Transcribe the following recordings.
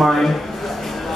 Mine.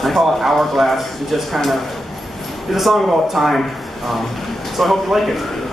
I call it Hourglass. It just kind of, it's a song about time. Um, so I hope you like it.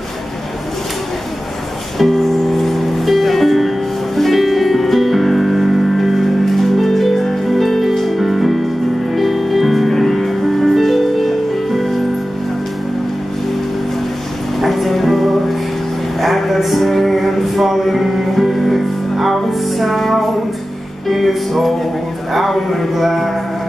at that sand falling without sound this old hourglass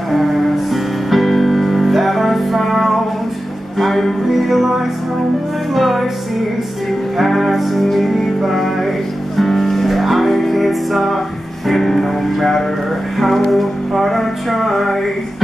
that I found. I realize how my life seems to pass me by. And I can't stop, and no matter how hard I try.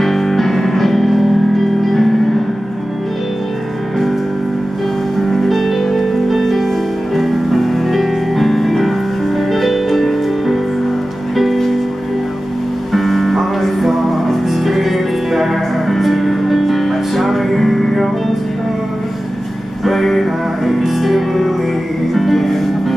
night I still believe in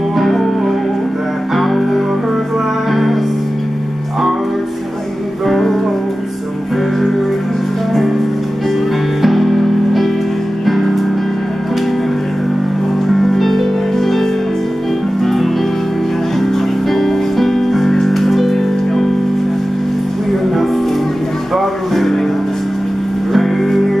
nothing but living. Rain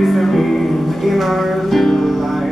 is the rain in our little life.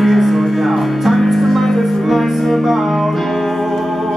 feel so down Times to mind that's what life's about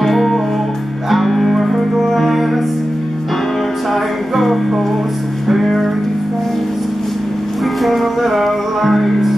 Oh, I'm glass time goes Very fast We can let our lives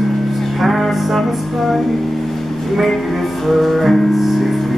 Pass on display Make difference if we